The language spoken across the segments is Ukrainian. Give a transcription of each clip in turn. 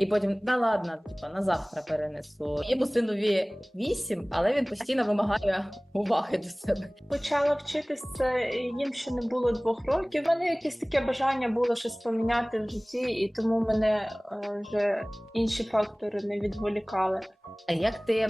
і потім да ладно, типа на завтра перенесу. Йому синові 8, але він постійно вимагає уваги до себе. Почала вчитись це їм ще не було двох років. У мене якесь таке бажання було щось поміняти в житті, і тому мене е, вже інші фактори не відволікали. А як ти е,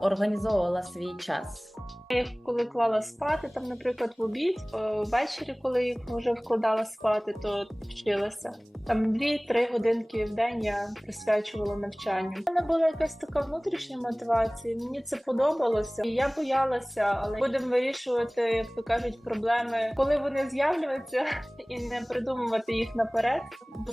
організовувала свій час? Я їх коли клала спати, там, наприклад, в обід, е, ввечері, коли їх вже вкладала спати, то вчилася. Там 2-3 годинки в день я присвячувала навчанню. У мене була якась така внутрішня мотивація. Мені це подобалося. І я боялася, але будемо вирішувати, як то кажуть, проблеми, коли вони з'являються, і не придумувати їх наперед. По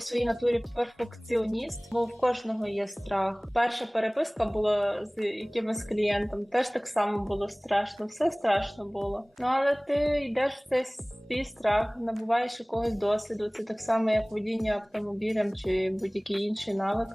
своїй натурі перфекціоніст, бо в кожного є страх. Перша переписка була з якимось клієнтом, теж так само було страшно, все страшно було. Ну але ти йдеш в цей свій страх, набуваєш якогось досвіду. Це так само, як водіння автомобілем чи будь-який інший навик.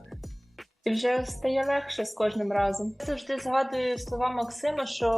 І вже стає легше з кожним разом. Я завжди згадую слова Максима, що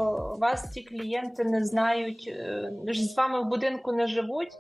вас ті клієнти не знають, е, ж з вами в будинку не живуть.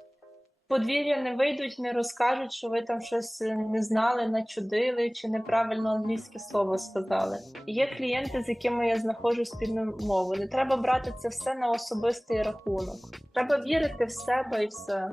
Подвір'я не вийдуть, не розкажуть, що ви там щось не знали, начудили чи неправильно англійське слово сказали. Є клієнти, з якими я знаходжу спільну мову. Не треба брати це все на особистий рахунок. Треба вірити в себе і все.